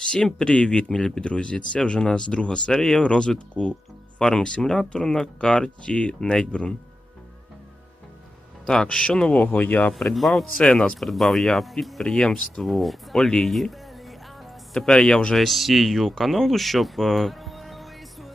Всім привіт, мій друзі! Це вже у нас друга серія розвитку фармінг симулятора на карті Нейбрун. Так, що нового я придбав? Це нас придбав я підприємство Олії. Тепер я вже сію каналу, щоб, е,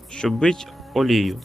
щоб бити олію.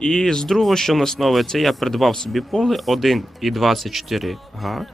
І з другого, що нас нове, це я придбав собі поле 1,24 га.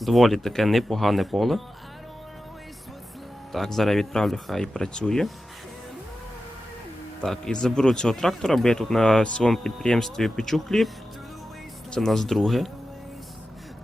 Доволі таке непогане поле. Так, зараз відправлю, хай працює. Так, і заберу цього трактора, бо я тут на своєму підприємстві печу хліб. Це у нас друге.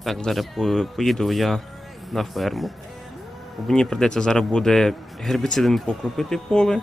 Так, зараз по- поїду я на ферму. Мені придеться зараз буде гербіцидами покропити поле,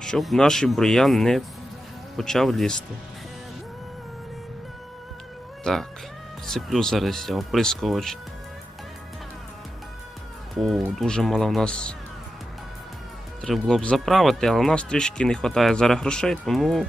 щоб наш бур'ян не почав лізти. Так, сиплю зараз я оприскувач. О, дуже мало в нас треба було б заправити, але у нас трішки не вистачає зараз грошей, тому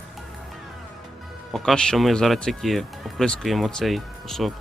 поки що ми зараз тільки оприскуємо цей кусок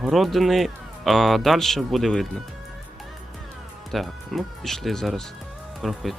городини, а далі буде видно. Так, ну пішли зараз кропити.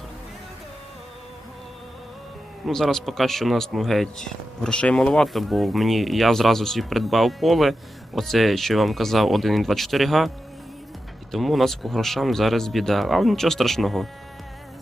Ну, зараз поки що у нас ну, геть грошей маловато, бо мені я зразу собі придбав поле. Оце, що я вам казав, 1,24 га. Тому у нас по грошам зараз біда. Але нічого страшного.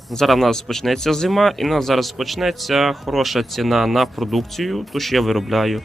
Зараз у нас почнеться зима, і у нас зараз почнеться хороша ціна на продукцію, ту, що я виробляю.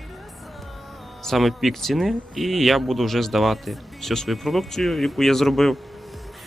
Саме пік ціни, і я буду вже здавати всю свою продукцію, яку я зробив.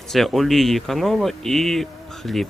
Це олії канола і хліб.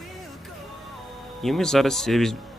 І ми зараз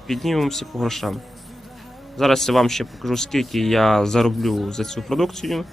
піднімемося по грошам. Зараз я вам ще покажу, скільки я зароблю за цю продукцію.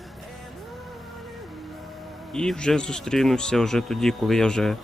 І вже зустрінуся вже тоді, коли я вже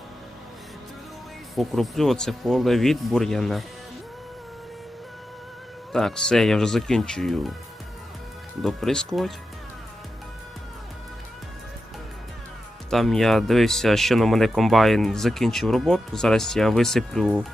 покроплю оце поле від бур'яна. Так, все, я вже закінчую доприскувати. Там я дивився, що на мене комбайн закінчив роботу. Зараз я висиплю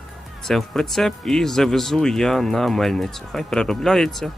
це в прицеп і завезу я на мельницю. Хай переробляється.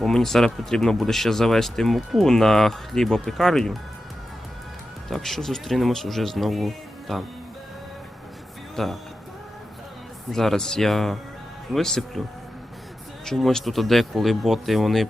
Бо мені зараз потрібно буде ще завести муку на хлібопекарню. Так що зустрінемось уже знову там. Так. Зараз я висиплю. Чомусь тут деколи боти вони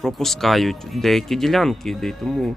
пропускають деякі ділянки, де тому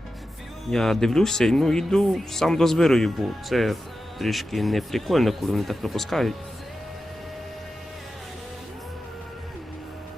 я дивлюся, ну йду сам до дозбирую, бо це трішки не прикольно, коли вони так пропускають.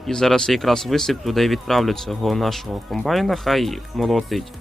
І зараз я якраз висиплю, де відправлю цього нашого комбайна, хай молотить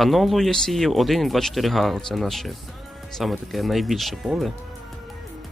канолу я сіяв 1,24 га. Оце наше саме таке найбільше поле,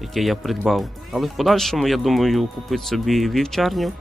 яке я придбав. Але в подальшому, я думаю, купити собі вівчарню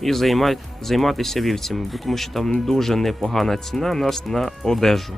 і займати, займатися вівцями, бо тому що там дуже непогана ціна у нас на одежу.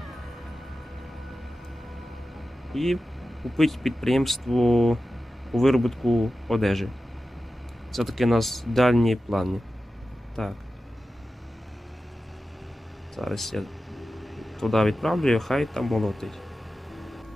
І купити підприємство по виробітку одежі. Це таки у нас дальні плани. Так. Зараз я туди відправлю, хай там молотить.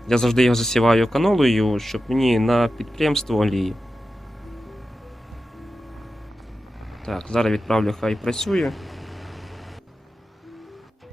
Я завжди його засіваю канолою, щоб мені на підприємство олії. Так, зараз відправлю, хай працює.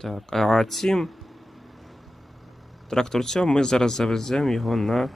Так, а цим тракторцем ми зараз завеземо його на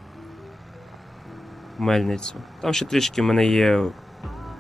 мельницю. Там ще трішки в мене є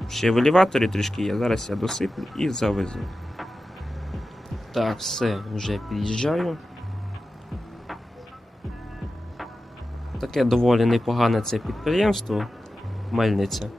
ще в елеваторі, трішки є. Зараз я досиплю і завезу. Так, все, вже під'їжджаю. Таке доволі непогане це підприємство, мельниця.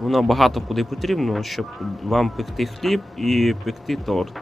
Воно багато куди потрібно, щоб вам пекти хліб і пекти торт.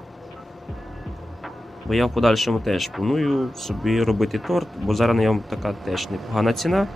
Бо я в подальшому теж планую собі робити торт, бо зараз на ньому така теж непогана ціна.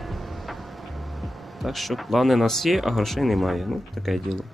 Так що плани у нас є, а грошей немає. Ну, таке діло.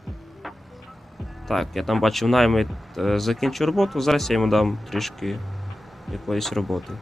Так, я там бачив наймит, е, закінчу роботу, зараз я йому дам трішки якоїсь роботи.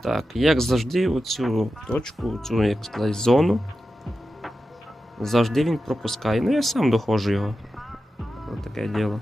Так, як завжди, оцю точку, цю, як сказати, зону. Завжди він пропускає. Ну я сам доходжу його. Ось таке діло.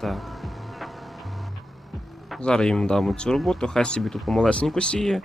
Так. Зараз йому дам цю роботу, хай собі тут помалесенько сіє.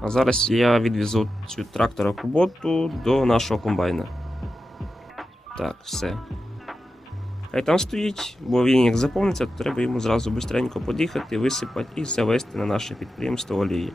А зараз я відвезу цю трактора куботу до нашого комбайна. Так, все. Хай там стоїть, бо він як заповниться, то треба йому зразу швидко під'їхати, висипати і завести на наше підприємство олії.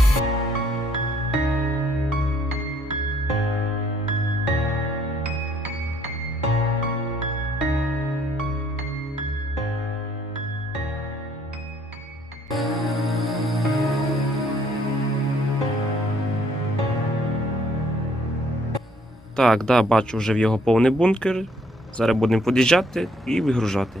Так, да, бачу вже в його повний бункер. Зараз будемо під'їжджати і вигружати.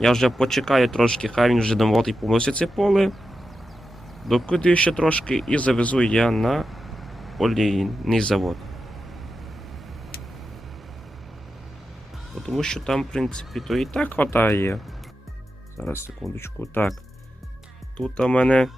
Я вже почекаю трошки, хай він вже домовитий повністю це поле. Докидаю ще трошки і завезу я на олійний завод. Тому що там, в принципі, то і так хватає. Зараз секундочку. Так. Тут у мене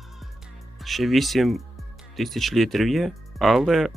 ще 8 тисяч літрів є, але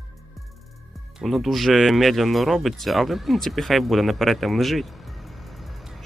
воно дуже медленно робиться, але в принципі хай буде наперед там лежить.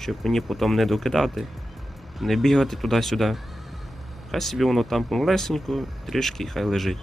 Щоб мені потім не докидати, не бігати туди-сюди. Хай собі воно там помалесенько, трішки хай лежить.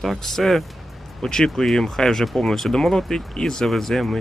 Так, все. Очікуємо, хай вже повністю домолотить і завеземо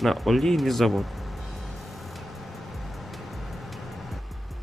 на олійний завод.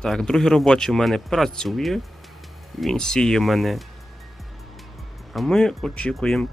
Так, другий робочий в мене працює. Він сіє в мене. А ми очікуємо,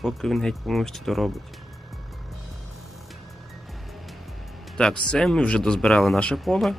поки він геть повністю доробить. Так, все, ми вже дозбирали наше поле.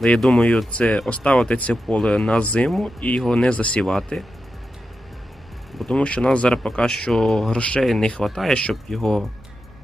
Але я думаю, це оставити це поле на зиму і його не засівати. Бо тому що нас зараз поки що грошей не вистачає, щоб його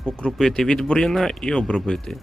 покрупити від бур'яна і обробити.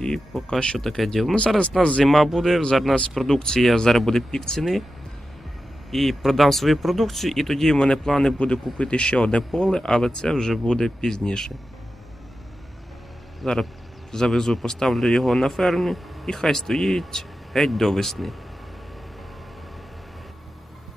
І поки що таке діло. Ну, зараз у нас зима буде, зараз у нас продукція, зараз буде пік ціни. І продам свою продукцію, і тоді в мене плани буде купити ще одне поле, але це вже буде пізніше. Зараз завезу, поставлю його на фермі, і хай стоїть геть до весни.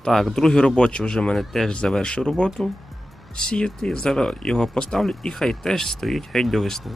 Так, другий робочий вже в мене теж завершив роботу сіяти. Зараз його поставлю і хай теж стоїть геть до весни.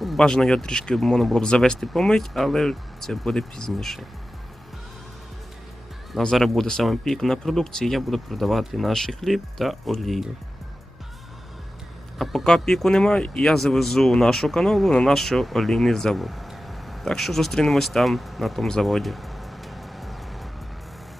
Ну, бажано його трішки можна було б завести помить, але це буде пізніше. У нас зараз буде саме пік на продукції, я буду продавати наш хліб та олію. А поки піку немає, я завезу нашу канолу на наш олійний завод. Так що зустрінемось там, на тому заводі.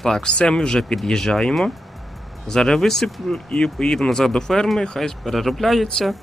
Так, все, ми вже під'їжджаємо. Зараз висиплю і поїду назад до ферми, хай переробляється.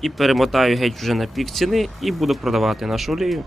І перемотаю геть вже на пік ціни і буду продавати нашу олію.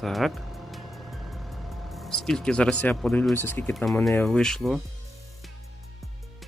Так. Скільки зараз я подивлюся, скільки там мене вийшло.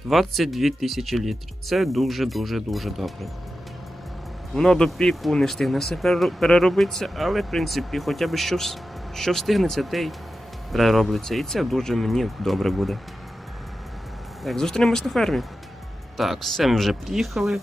22 тисячі літрів. Це дуже-дуже дуже добре. Воно до піку не встигне все переробитися, але в принципі хоча б що, що встигнеться, те й переробиться. І це дуже мені добре буде. Так, зустрінемось на фермі. Так, все ми вже приїхали.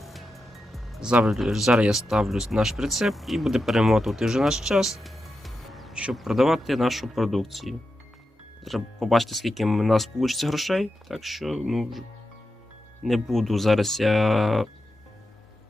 Зараз я ставлю наш прицеп і буде перемотувати вже наш час, щоб продавати нашу продукцію. Треба побачити, скільки в нас вийде грошей. Так що, ну, не буду зараз я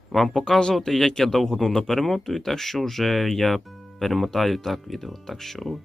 вам показувати, як я довго ну, перемотую, так що вже я перемотаю так відео. Так що.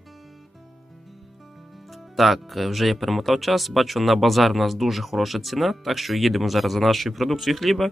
Так, е, вже я перемотав час. Бачу, на базар у нас дуже хороша ціна, так що їдемо зараз за нашою продукцією хліба,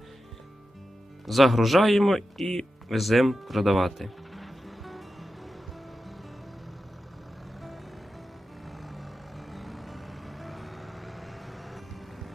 загружаємо і веземо продавати.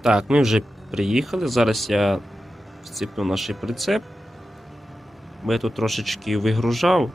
Так, ми вже приїхали. Зараз я вцеплю наш прицеп. Бо я тут трошечки вигружав,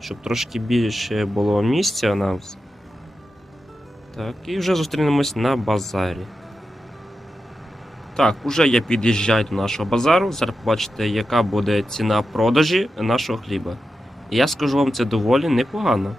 щоб трошки більше було місця у нас. Так, і вже зустрінемось на базарі. Так, уже я під'їжджаю до нашого базару. Зараз побачите, яка буде ціна продажі нашого хліба. Я скажу вам, це доволі непогано.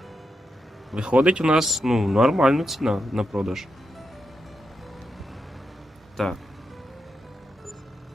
Виходить у нас ну, нормальна ціна на продаж. Так.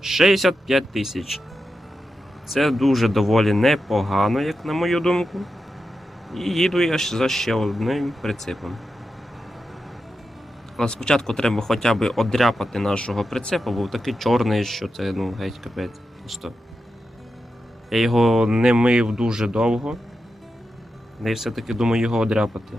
65 тисяч. Це дуже доволі непогано, як на мою думку. І їду я за ще одним прицепом. Спочатку треба хоча б одряпати нашого прицепа, був такий чорний, що це ну геть капець. Просто. Я його не мив дуже довго. І все-таки думаю його одряпати.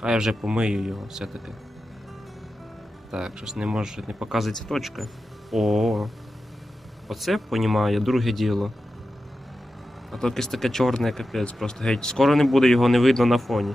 Хай вже помию його все-таки. Так, щось не може, не показується точка. О, оце понімає, друге діло. А то якесь таке чорне капець, просто геть. Скоро не буде, його не видно на фоні.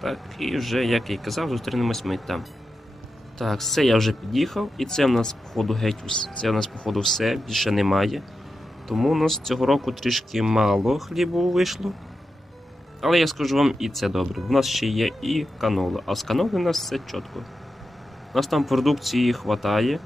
Так, і вже, як я й казав, зустрінемось ми там. Так, все я вже під'їхав, і це в нас, походу, геть Це в нас, походу, все, більше немає. Тому у нас цього року трішки мало хлібу вийшло. Але я скажу вам, і це добре. У нас ще є і канола, а з каноли у нас все чітко. У нас там продукції хватає.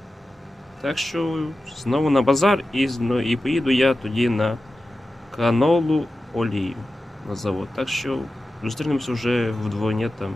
Так що знову на базар і, і поїду я тоді на канолу олію на завод. Так що зустрінемося вже вдвоє там.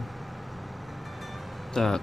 Так,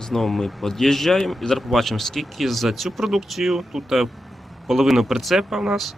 знову ми під'їжджаємо і зараз побачимо, скільки за цю продукцію, тут е, половину прицепа у нас,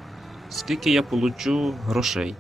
скільки я получу грошей.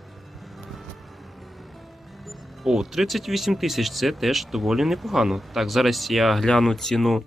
О, 38 тисяч, це теж доволі непогано. Так, зараз я гляну ціну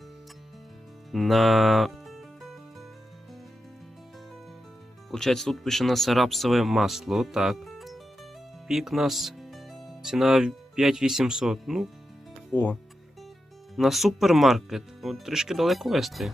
на. Получається, тут пише нас рапсове масло. Так. Пік нас. Ціна 5800. Ну. О. На супермаркет. От трішки далеко вести.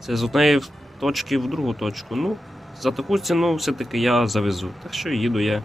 Це з однієї точки в другу точку. Ну, за таку ціну все-таки я завезу. Так що їду я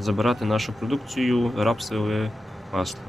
забирати нашу продукцію рапсове масло.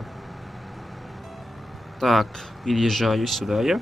Так, під'їжджаю сюди я.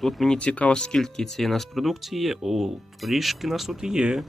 Тут мені цікаво, скільки цієї нас продукції. О, трішки нас тут є.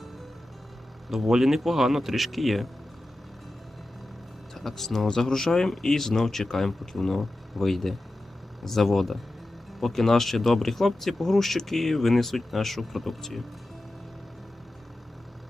Доволі непогано, трішки є. Так, знову загружаємо і знову чекаємо, поки воно вийде з завода. поки наші добрі хлопці-погрузчики винесуть нашу продукцію.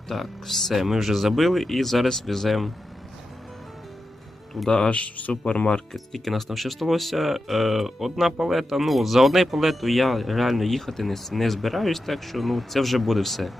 Так, все, ми вже забили і зараз веземо туди аж в супермаркет. Скільки нас там ще сталося? Е, одна палета. Ну, за одне палету я реально їхати не, не збираюсь, так що ну, це вже буде все.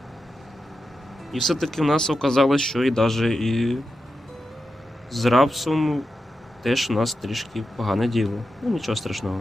І все-таки в нас оказалось, що і навіть і з рапсом теж у нас трішки погане діло. Ну нічого страшного.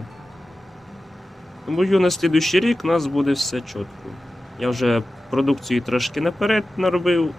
Тому на слідуючий рік у нас буде все чітко. Я вже продукцію трошки наперед наробив.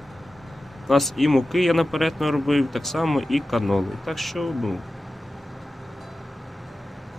У нас і муки я наперед наробив, так само і каноли. Так що, ну.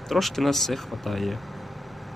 Трошки нас все хватає.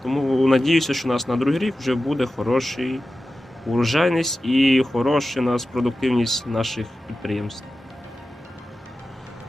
Тому надіюся, що у нас на другий рік вже буде хороший урожайність і хороша у нас продуктивність наших підприємств.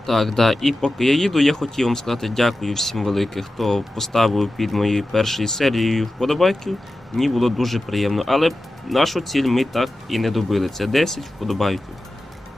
Так, да, і поки я їду, я хотів вам сказати дякую всім великим, хто поставив під моєю першою серією вподобайків. Мені було дуже приємно. Але нашу ціль ми так і не добили. Це 10 вподобайків.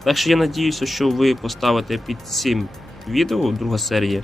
Так що я надіюся, що ви поставите під цим відео, друга серія,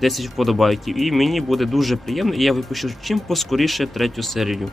10 вподобайків. І мені буде дуже приємно, і я випущу чим поскоріше третю серію.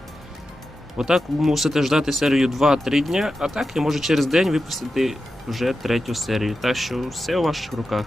Отак мусите ждати серію 2-3 дня, а так я можу через день випустити вже третю серію. Так що все у ваших руках.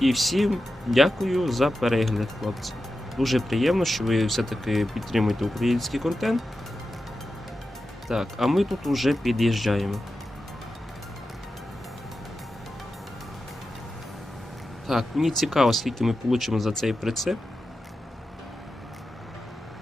І всім дякую за перегляд, хлопці. Дуже приємно, що ви все-таки підтримуєте український контент. Так, а ми тут уже під'їжджаємо. Так, мені цікаво, скільки ми получимо за цей прицеп.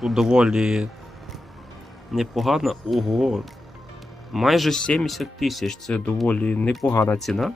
Тут доволі непогано. Ого. Майже 70 тисяч. Це доволі непогана ціна.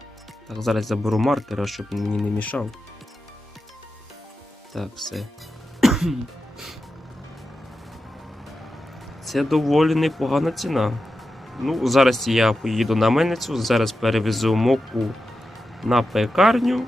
Так, зараз заберу маркера, щоб мені не мішав. Так, все. Це доволі непогана ціна. Ну, зараз я поїду на мельницю, зараз перевезу моку на пекарню.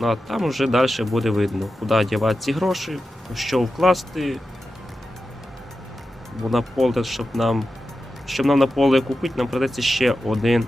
Ну, а там вже далі буде видно, куди дівати ці гроші, що вкласти. На поле, щоб нам щоб нам на поле купити, нам придеться ще один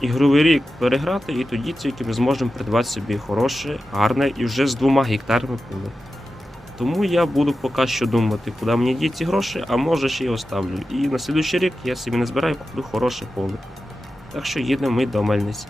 ігровий рік переграти, і тоді тільки ми зможемо придбати собі хороше, гарне і вже з двома гектарами поле. Тому я буду поки що думати, куди мені діти ці гроші, а може ще й оставлю. І на слідуючий рік я собі не збираю, куплю хороше поле. Так що їдемо ми до мельниці.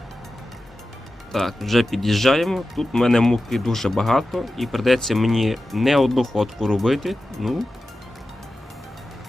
Так, вже під'їжджаємо. Тут в мене муки дуже багато і придеться мені не одну ходку робити. Ну,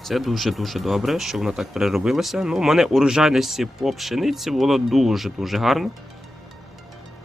це дуже-дуже добре, що вона так переробилася. Ну, у мене урожайності по пшениці було дуже-дуже гарно.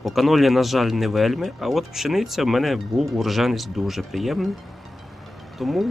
По канолі, на жаль, не вельми, а от пшениця в мене був урожайність дуже приємний. Тому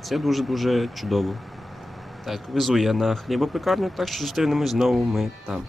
це дуже-дуже чудово. Так, везу я на хлібопекарню, так що зустрінемось знову ми там.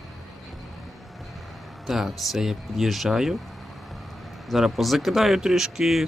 Так, все, я під'їжджаю. Зараз позакидаю трішки.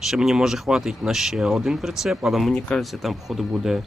Ще мені може хватить на ще один прицеп, але мені кажеться, там, походу, буде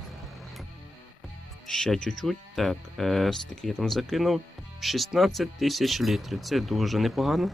ще чуть-чуть. Так, е, скільки я там закинув? 16 тисяч літрів. Це дуже непогано.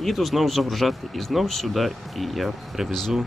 Їду знову загружати і знову сюди, і я привезу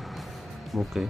муки.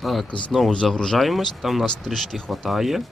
Так, знову загружаємось, там нас трішки хватає.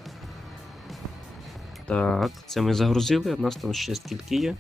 Так, це ми загрузили, у нас там ще скільки є.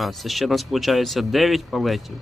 А, це ще нас виходить 9 палетів.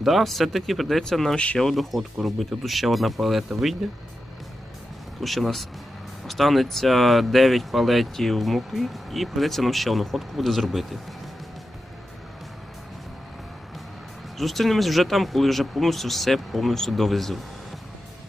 Да, все-таки придеться нам ще одну ходку робити. Тут ще одна палета вийде. Тут ще у нас останеться 9 палетів муки і придеться нам ще одну ходку буде зробити. Зустрінемось вже там, коли вже повністю все повністю довезу.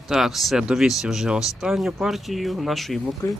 Так, все, довіз вже останню партію нашої муки.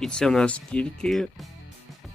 І це в нас скільки?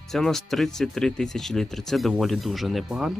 Це у нас 33 тисячі літрів. Це доволі дуже непогано.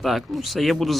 Так, ну все, я буду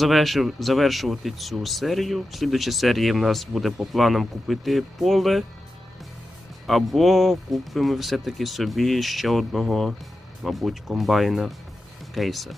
завершувати цю серію. В слідучій серії в нас буде по планам купити поле. Або купимо все-таки собі ще одного, мабуть, комбайна кейса.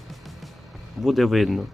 Буде видно.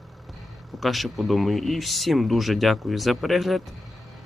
Поки що подумаю. І всім дуже дякую за перегляд.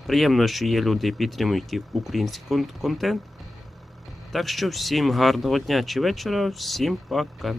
Приємно, що є люди, які підтримують український контент. Так що всім гарного дня чи вечора, всім пока.